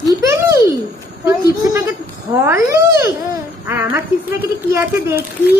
কি পেলি? তুই চিপসের প্যাকেট হরলিক্স। আর আমার চিপস প্যাকেটে কি আছে দেখি?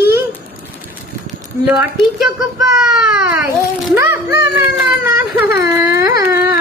লটি চোকোপাই। না না না না না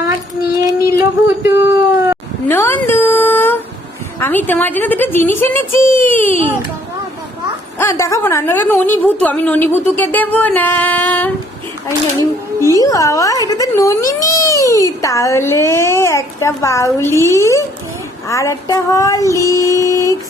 আমার নিয়ে নিল ভুতু। নন্দু আমি তোমার জন্য দুটো জিনিস এনেছি। দেখাবো না নইলে ননি ভুতু আমি ননি ভুতুকে দেবো না। আমি ননি ই বাবা এটা তো ননিনি তাহলে একটা বাউলি আর একটা হরলিক্স।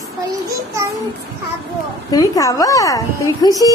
তুমি খাবা? তুমি খুশি?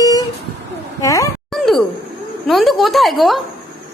হ্যাঁ? নন্দু নন্দু কোথায় গো?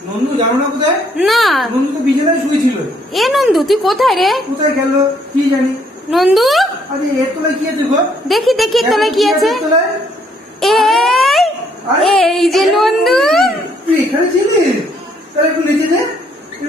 নন্দু জানো না কোথায়? না। নন্দু তো বিছানায় শুয়েছিল। এ নন্দু তুই কোথায় রে? কোথায় গেল কি জানি। নন্দু? আরে এর তলায় কি আছে গো? দেখি দেখি এর তলায় কি আছে এই এই যে নন্দু। তুই এখানে ছিলিস? তাহলে একটু নেচে এ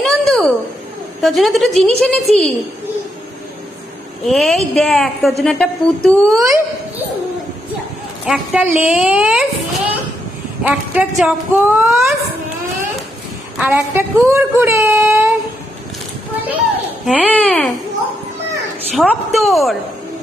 নন্দু তোর জন্য দুটো জিনিস এনেছি। এই দেখ তোর জন্য একটা পুতুল একটা একটা আর একটা কুরকুরে। হ্যাঁ সব তোর।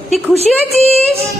তুই খুশি হয়েছিস?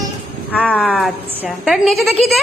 আচ্ছা তাহলে নেচে দেখি দে।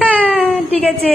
হ্যাঁ, ঠিক আছে।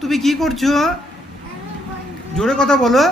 তুমি কি করছ? জোরে কথা বলো।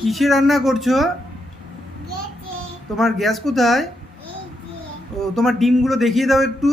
কিসে রান্না করছ? তোমার গ্যাস কোথায়? ও তোমার ডিমগুলো দেখিয়ে দাও একটু।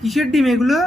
কিসের ডিম এগুলো?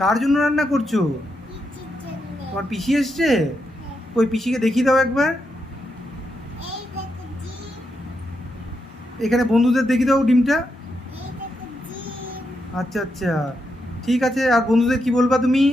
কার জন্য রান্না করছ? তোমার পিসি এসছে? ওই পিসিকে দেখিয়ে দাও একবার। এখানে বন্ধুদের দেখিয়ে দাও ডিমটা। আচ্ছা আচ্ছা। ঠিক আছে আর বন্ধুদের কি বলবা তুমি?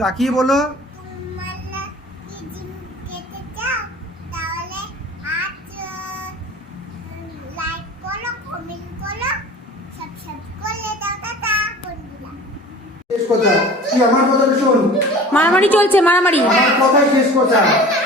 তাকিয়ে বলো তোমার না কি জিম খেতে চাও তাহলে আজ লাইক করো কমেন্ট করো সাবস্ক্রাইব করে দাও টাটা বন্ধুরা শেষ কথা। তুই আমার কথা শোন। মারামারি চলছে মারামারি। আমার কথাই শেষ কথা।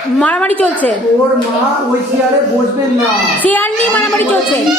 মারামারি চলছে। তোর মা ওই চেয়ারে বসবেন না। চেয়ার নিয়ে মারামারি চলছে। না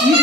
কি-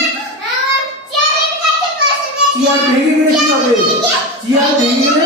আমার চ্যানেল কাছে বসবে চেয়ার ভেঙে গেলে কি হবে? চেয়ার ভেঙে গেলে?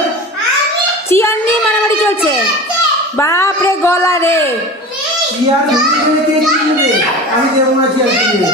চেয়ার নিয়ে মারামারি চলছে। বাপ রে গলা রে। চেয়ার ভেঙে গেলে কে কি আমি দেবো না চেয়ার কিনে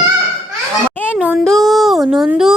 এ নন্দু নন্দু নন্দু।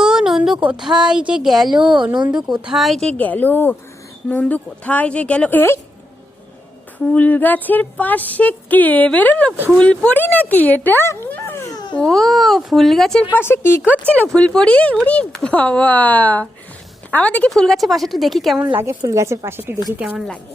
কোথায় যে গেল? নন্দু কোথায় যে গেল? নন্দু কোথায় যে গেল? এই, ফুল গাছের পাশে কে বেরোলো? ফুল পড়ি নাকি এটা? ও, ফুল গাছের পাশে কি করছিল ফুল পড়ি? উড়ি বাবা। আবার দেখি ফুল গাছের পাশে একটু দেখি কেমন লাগে, ফুল গাছের পাশে একটু দেখি কেমন লাগে।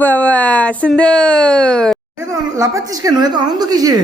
বাবা, সুন্দর। লাপাচ্ছিস কেন? এত আনন্দ কিসের?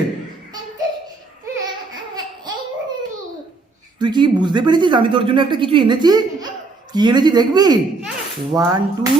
তুই কি বুঝতে পেরেছিস আমি তোর জন্য একটা কিছু এনেছি? কি এনেছি দেখবি? ওয়ান টু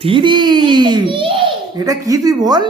থ্রি এটা কি তুই বল?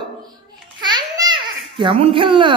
কেমন খেলনা?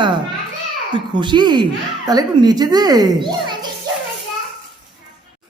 তুই খুশি? তাহলে একটু নেচে দে।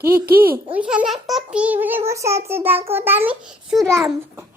কি কি? ওইখানে একটা পিঁপড়ে বসে আছে দেখো আমি শুরাম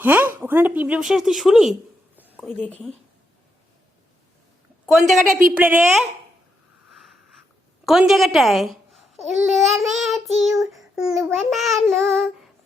হ্যাঁ? ওখানে একটা পিঁপড়ে বসে আছে, তুই শুলি? কই দেখি। কোন জায়গাটায় পিঁপড়ে রে? কোন জায়গাটায়? লুয়ানো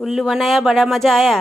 উল্লু বানায়া বড়া মজা আয়া।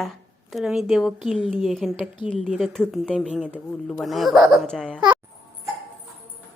তোর আমি দেবো কিল দিয়ে এখানটা কিল দিয়ে তো থুতনিতে আমি ভেঙে দেবো। উল্লু বানায়া বড়া মজা আয়া।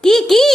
কি কি?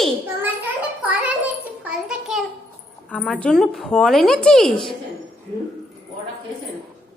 আমার জন্য ফল এনেছিস?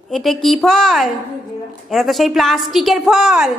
এটা কি ফল? এটা তো সেই প্লাস্টিকের ফল।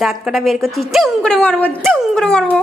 দাঁত কাটা বের করছি টুম করে মারবো টুম করে মারবো।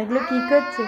এগুলো কি করছে?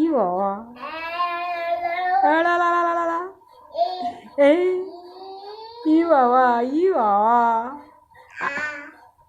ই বাবা। এই ই বাবা ই বাবা?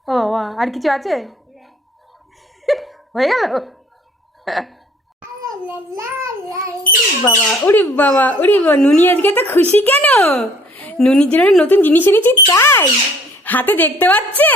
ও বাবা, আর কিছু আছে? হয়ে গেল? বাবা, উড়ি বাবা, উড়ি নুনি আজকে তো খুশি কেন? নুনির জন্য নতুন জিনিস এনেছি, তাই? হাতে দেখতে পাচ্ছে?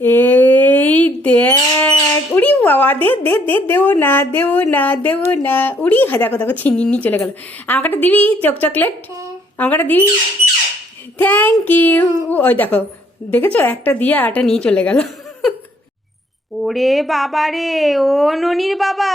এই দেখ উড়ি বাবা দে দে দে দেবো না দেবো না দেবো না। উড়ি হা দেখো দেখো ছিনিয়ে নিয়ে চলে গেল। আমাকে দিবি চক চকলেট? আমাকে দিবি? থ্যাংক ইউ ওই দেখো দেখেছ? একটা দিয়ে আটা নিয়ে চলে গেল। ওরে বাবা রে ও ননির বাবা।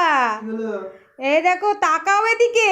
এই দেখো তাকাও এদিকে।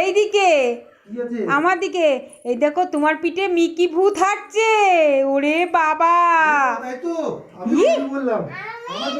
এই দিকে আমার দিকে। এই দেখো তোমার পিঠে মিকি ভূত হাঁটছে। ওরে বাবা। আমি কি বললাম? আমার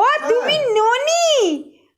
ও তুমি ননি?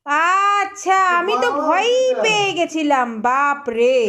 আচ্ছা আমি তো ভয়ই পেয়ে গেছিলাম বাপ রে।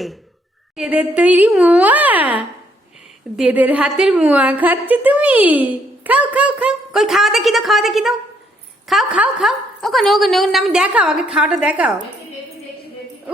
দেদের তৈরি মুয়া? দেদের হাতের মুয়া খাচ্ছে তুমি? খাও খাও খাও। কই খাওয়া দেখি দাও খাওয়া দেখি দাও খাও খাও খাও। ওখানে ওখানে ওখানে আমি দেখাও আগে খাওয়াটা দেখাও।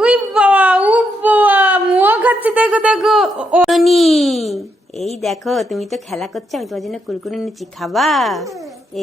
উই বাবা উ বাবা মুয়া খাচ্ছে দেখো দেখো। ও নি এই দেখো তুমি তো খেলা করছ আমি তোমার জন্য কুরকুরে এনেছি খাবা?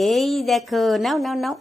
এই দেখো নাও নাও নাও।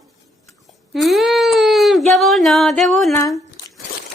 হুম দেবো না দেবো না।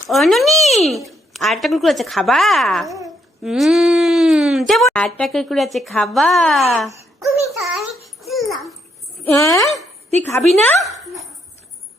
অননি আরেকটা কুরকুরে আছে খাবা? হুম দেবো আরেকটা কুরকুরে আছে খাবা? হ্যাঁ? তুই খাবি না?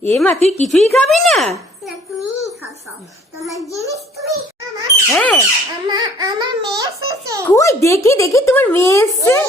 এ মা তুই কিছুই খাবি না? হ্যাঁ আমার দেখি দেখি তোমার মেয়ে এসছে। এই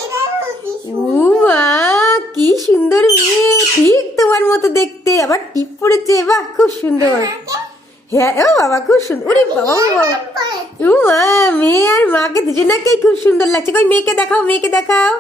কি সুন্দর মেয়ে। ঠিক তোমার মতো দেখতে। আবার টিপ পড়েছে, বাহ, খুব সুন্দর। হ্যাঁ ও বাবা, খুব সুন্দর। ওরে বাবা বাবা। ও মা মেয়ে আর মাকে দুজনাকেই খুব সুন্দর লাগছে। কই, মেয়েকে দেখাও মেয়েকে দেখাও।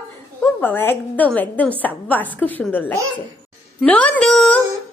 ও বাবা, একদম একদম সাব্বাস, খুব সুন্দর লাগছে। নন্দু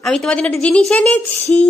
আমি তোমার জন্য একটা জিনিস এনেছি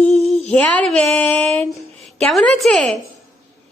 হেয়ার ব্যান্ড কেমন হয়েছে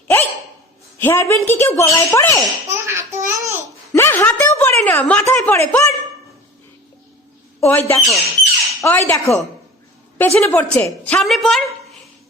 এই হেয়ার ব্যান্ড কি কেউ গলায় পরে না হাতেও পরে না মাথায় পরে পর ওই দেখো ওই দেখো পেছনে পড়ছে সামনে পর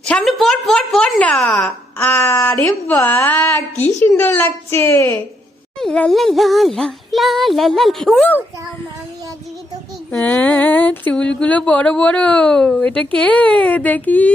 সামনে পর পর পর না আরে বা কি সুন্দর লাগছে লা লা লা লা লা লা লা লা চুলগুলো বড় বড় এটা কে দেখি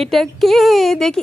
এটা কে দেখি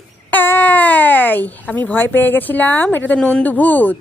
এই আমি ভয় পেয়ে গেছিলাম এটা তো নন্দু ভূত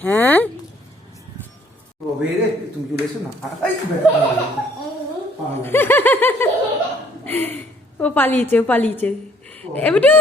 হ্যাঁ তুমি চলে এসো না ও পালিয়েছে ও পালিয়েছে এ বুটু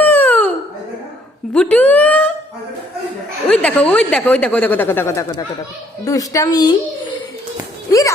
বুটু ওই দেখো ওই দেখো ওই দেখো ওই দেখো দেখো দেখো দেখো দেখো দেখো দুষ্টামি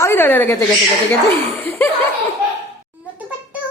ওই ধরে গেছে গেছে গেছে গেছে। মতো পাট্টু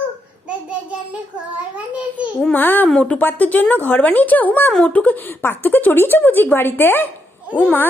দাদার জন্য ঘর বানিয়েছি। ও মা মোটু পাত্তুর জন্য ঘর বানিয়েছো? ও মা মোটুকে পাত্তুকে চড়িয়েছো বুঝি বাড়িতে? ও মা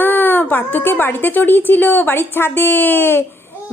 পাত্তুকে বাড়িতে চড়িয়েছিল বাড়ির ছাদে।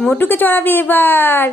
মোটুকে চড়াবে এবার।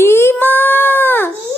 ই মা। কি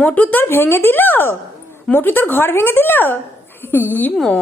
মোটু। তোর ভেঙে দিল? মোটু তোর ঘর ভেঙে দিল? ই মা।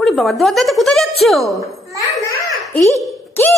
ওরে বাবা দরজাতে কোথায় যাচ্ছ? এই কি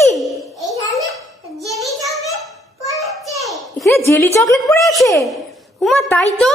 এখানে জেলি চকলেট পড়ে আছে উমা তাই তো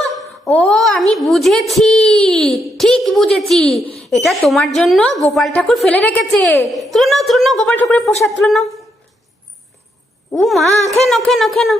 ও আমি বুঝেছি ঠিক বুঝেছি এটা তোমার জন্য গোপাল ঠাকুর ফেলে রেখেছে তুলে নাও তুলে নাও গোপাল ঠাকুরের প্রসাদ তুলে নাও ও মা খেয়ে নাও খেয়ে নাও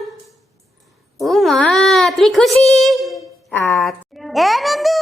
ও মা তুমি খুশি আচ্ছা এ নন্দু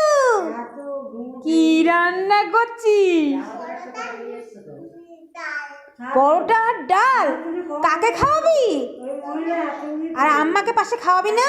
কি রান্না করছিস পরোটা আর ডাল? কাকে খাওয়াবি? আর আম্মাকে পাশে খাওয়াবি না?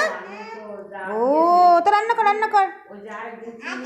ও, তো রান্না কর রান্না কর।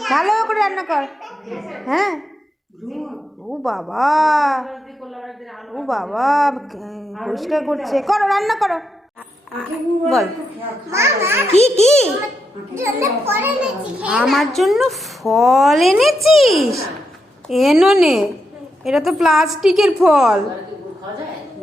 ভালো করে রান্না কর। হ্যাঁ? ও বাবা। ও বাবা পরিষ্কার করছে। করো, রান্না করো। বল। কি কি? আমার জন্য ফল এনেছিস? এনো নে। এটা তো প্লাস্টিকের ফল।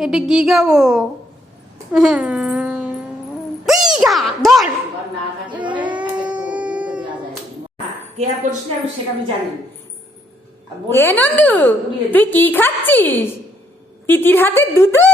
এটা কি খাব ধর। এ নন্দু তুই কি খাচ্ছিস? তিতির হাতে দুধু।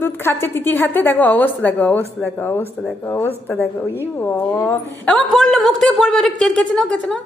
দুধ খাচ্ছে তিতির হাতে। দেখো অবস্থা দেখো অবস্থা দেখো অবস্থা দেখো অবস্থা দেখো। ই বাবা এবার পড়ল মুখ থেকে পড়বে ওটা কেচে কেচে নাও কেচে নাও।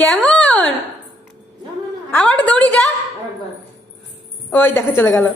কেমন? আবার একটু দৌড়ি যা। ওই দেখা চলে গেল।